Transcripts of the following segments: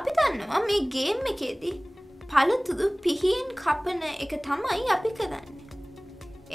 අපි දන්නවා මේ ගේම් එකේදී පළතුරු පිහියෙන් කපන එක තමයි අපි කරන්නේ.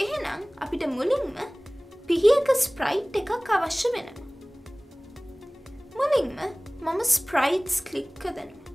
එහෙනම් අපිට මුලින්ම පිහියක ස්ප්‍රයිට් එකක් අවශ්‍ය වෙනවා. මුලින්ම මම ස්ප්‍රයිට්ස් කලික් කදනවා.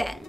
දැන්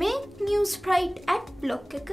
මේ නිව ස්ප්‍රයිට් ඇට් බ්ලොක් එක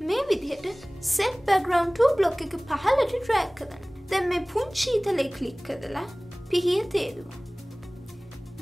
මේ විදිහට සෙට් බැග්‍රවන්් බ්ලොක් එක පහලට ට්‍රැක් කදන්න දැන් මේ පුංචීතලේ කලික් කදලා පිහිය තේරුවා.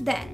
දැන්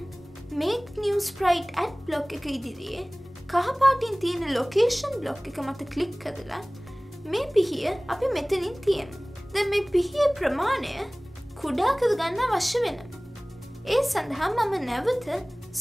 make new sprite at block එක ඉදිරියේ කහපාටින් තියෙන ලොකේෂන් බ්ලොක් එක මත කලික් කදලා මේ පිහිය අපි මෙතනින් තියෙන. ද මේ පිහිය ප්‍රමාණය කුඩා කර ගන්න අවශ්‍ය වෙනවා. ඒ සඳහා මම නැවත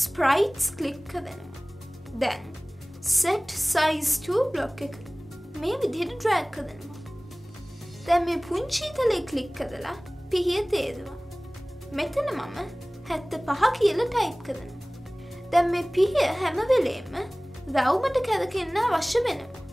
ස්ප්‍රයිට්ස් කලික් කදෙනවා. දැන් සෙට් සයිස්2 බ්ලොක් එක මේ විදිහට ඩ්‍රෑක් කදනවා. දැන් මේ පුංචීතලේ කලික් කදලා පිහිය තේදවා. මෙතන මම හැත්ත පහ කියල ටයිප් කදනවා. දැන් මේ පිහිය හැමවෙලේම රවුමට කැදකෙන්න අවශ්‍ය වෙනවා.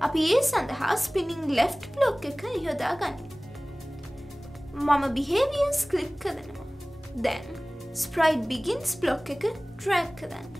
අපි ඒ සඳහා ස්පිනිිං ලෙෆ්ට් බ්ලොග් එක යොදා ගන්න. මම බිහේවියස් කලික් කදනවා. දැන් ස්ප්‍රයිඩ් බිගින්ස් බ්ලොග් එක ට්‍රැක් කරන්න.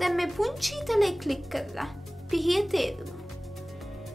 දැන් මේ පුංචීතලේ කලික් කරලා පිහිය තේදුවා.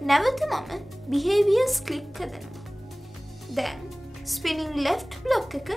නැවත මම බිහේවියස් කලික් කදනවා. දැන් ස්පිනිිං ලෙෆ්ට් බ්ලොග් එක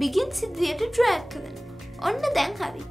බිගින් සිද්දියට ට්‍රෑක් කරනවා. ඔන්න දැන් හරි.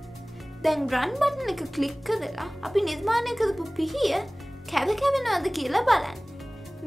දැන් රන් බටන එක කලික් කදලා අපි නිර්මාණය කරපු පිහිය කැවකැවෙනවාද කියලා බලන්න.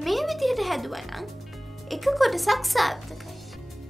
මේ විදිහට හැදුවනං එක කොටසක් සාර්ථකයි.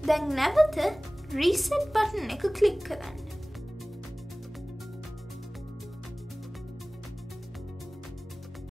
දැන් නැවත රීසෙට් බටන් එක කලික් කරන්න.